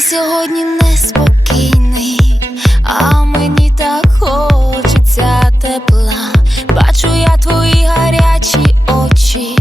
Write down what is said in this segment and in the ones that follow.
сьогодні неспокійний, а мені так хочеться тепла. Бачу я твої гарячі очі,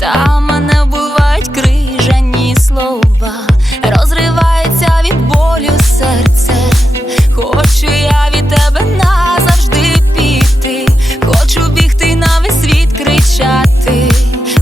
та мене вбивають крижані слова, розривається від болю серце. Хочу я від тебе назавжди піти, хочу бігти на весь світ кричати.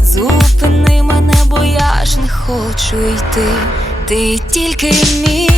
Зупини мене, бо я ж не хочу йти. Ти тільки мій,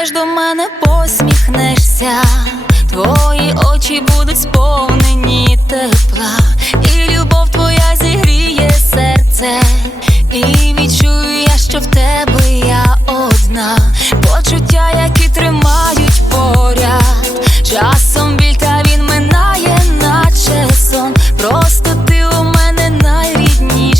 прийдеш до мене, посміхнешся, твої очі будуть сповнені тепла,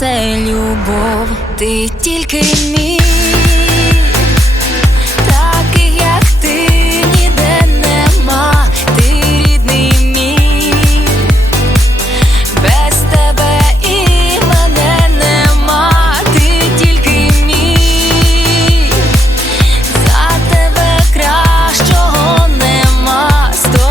усе любов. Ти тільки мій,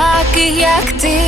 таких як ти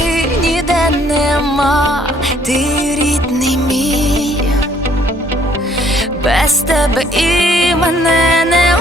ніде нема, ти рідний мій, без тебе і мене нема.